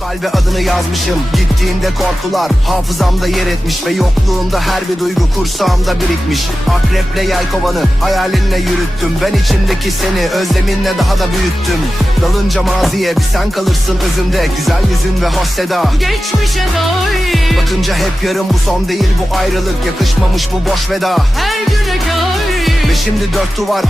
kalbe adını yazmışım. Gittiğinde korkular hafızamda yer etmiş Ve yokluğunda her bir duygu kursağımda birikmiş. Akreple yelkovanı hayalinle yürüttüm. Ben içimdeki seni özleminle daha da büyüttüm. Dalınca maziye bir sen kalırsın özümde. Güzel yüzün ve hoş seda. Geçmişe dair. Bakınca hep yarım bu son değil bu ayrılık Yakışmamış bu boş veda. Her güne kair Ve şimdi dört duvar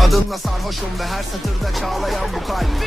adınla sarhoşum Ve her satırda çağlayan bu kalp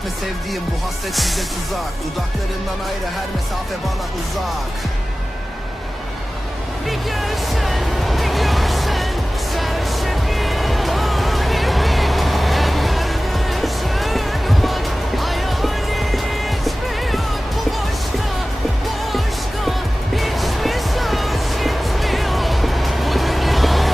etme sevdiğim bu hasret size tuzak. Dudaklarından ayrı her mesafe bana uzak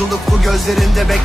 yolculuk bu gözlerinde bek